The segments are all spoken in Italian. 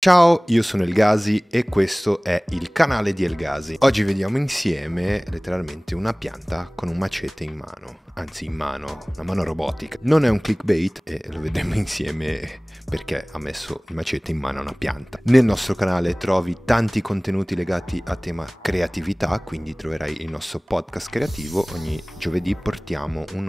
Ciao, io sono Elgasi e questo è il canale di Elgasi. Oggi vediamo insieme letteralmente una pianta con un macete in mano anzi in mano, una mano robotica. Non è un clickbait e lo vedremo insieme perché ha messo il macete in mano a una pianta. Nel nostro canale trovi tanti contenuti legati a tema creatività, quindi troverai il nostro podcast creativo. Ogni giovedì portiamo un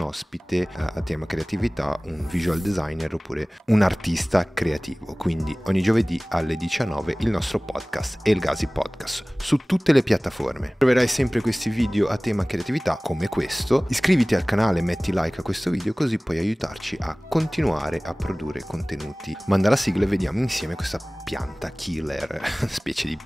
ospite eh, a tema creatività, un visual designer oppure un artista creativo. Quindi ogni giovedì alle 19 il nostro podcast e il Gazi Podcast su tutte le piattaforme. Troverai sempre questi video a tema creatività come questo. Iscriviti al canale canale, metti like a questo video così puoi aiutarci a continuare a produrre contenuti. Manda la sigla e vediamo insieme questa pianta killer, specie di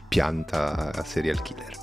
pianta serial killer.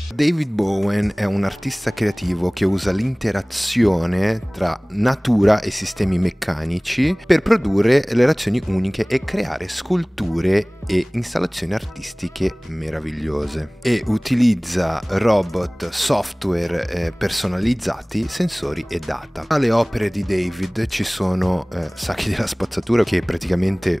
David Bowen è un artista creativo che usa l'interazione tra natura e sistemi meccanici per produrre relazioni uniche e creare sculture e installazioni artistiche meravigliose e utilizza robot, software eh, personalizzati, sensori e data. Alle opere di David ci sono eh, sacchi della spazzatura che praticamente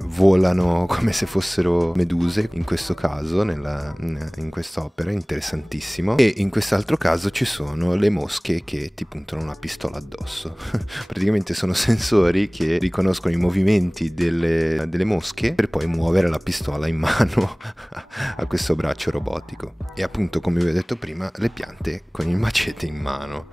volano come se fossero meduse, in questo caso, nella, in quest'opera, interessantissimo. E in quest'altro caso ci sono le mosche che ti puntano una pistola addosso. praticamente sono sensori che riconoscono i movimenti delle, delle mosche per poi muovere la pistola pistola in mano a questo braccio robotico. E appunto, come vi ho detto prima, le piante con il macete in mano.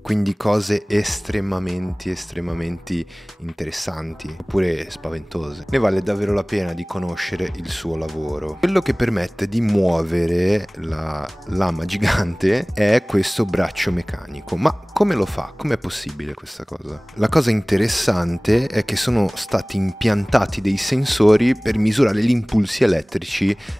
Quindi cose estremamente, estremamente interessanti, oppure spaventose. Ne vale davvero la pena di conoscere il suo lavoro. Quello che permette di muovere la lama gigante è questo braccio meccanico. Ma come lo fa? Com'è possibile questa cosa? La cosa interessante è che sono stati impiantati dei sensori per misurare gli impulsi elettrici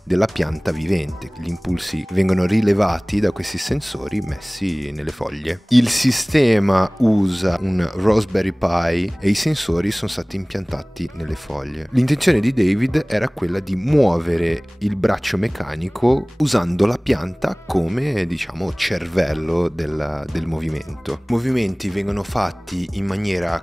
della pianta vivente. Gli impulsi vengono rilevati da questi sensori messi nelle foglie. Il sistema usa un Raspberry Pi e i sensori sono stati impiantati nelle foglie. L'intenzione di David era quella di muovere il braccio meccanico usando la pianta come diciamo cervello del, del movimento movimento. Movimenti vengono fatti in maniera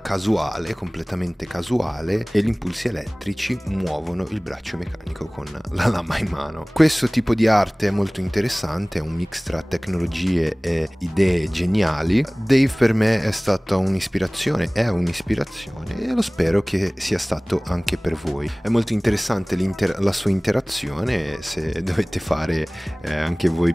casuale, completamente casuale, e gli impulsi elettrici muovono il braccio meccanico con la lama in mano. Questo tipo di arte è molto interessante, è un mix tra tecnologie e idee geniali. Dave per me è stata un'ispirazione, è un'ispirazione e lo spero che sia stato anche per voi. È molto interessante la sua interazione, se dovete fare eh, anche voi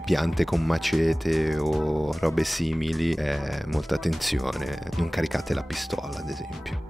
piante con macete o robe simili, eh, molta attenzione, non caricate la pistola ad esempio.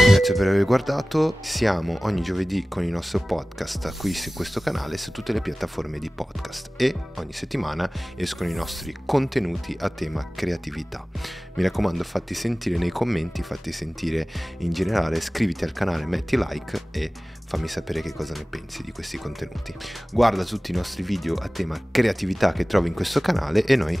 Ringrazio per aver guardato, siamo ogni giovedì con il nostro podcast qui su questo canale su tutte le piattaforme di podcast e ogni settimana escono i nostri contenuti a tema creatività. Mi raccomando fatti sentire nei commenti, fatti sentire in generale, iscriviti al canale, metti like e fammi sapere che cosa ne pensi di questi contenuti. Guarda tutti i nostri video a tema creatività che trovi in questo canale e noi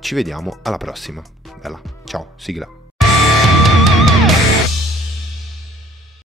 ci vediamo alla prossima. Bella, ciao, sigla.